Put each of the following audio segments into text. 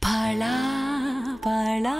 Parla parla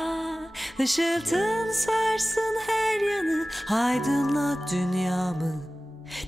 ışıltın sarsın her yanı Aydınlat dünyamı.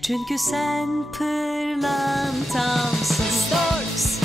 Çünkü sen pırlantamsın Storks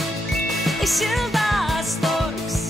Işılda Storks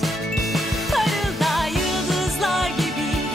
Parılda yıldızlar gibi.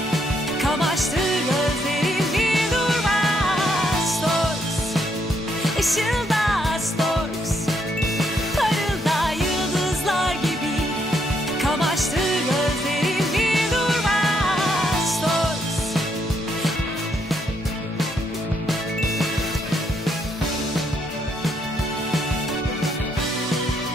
Kamaştır gözlerin bir durmaz. Storks Işılda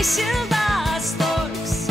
Işılda Storks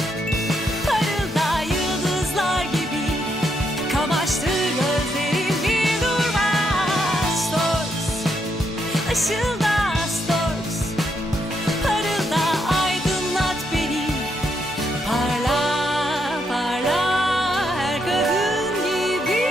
Parılda yıldızlar gibi. Kamaştır gözlerin bir durmaz Storks Işılda Storks Parılda aydınlat beni. Parla parla her kadın gibi.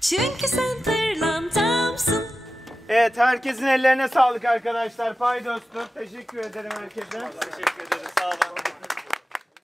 Çünkü sen Evet herkesin ellerine sağlık arkadaşlar. Paydos'tur. Teşekkür ederim herkese. Teşekkür ederiz. Sağ olun.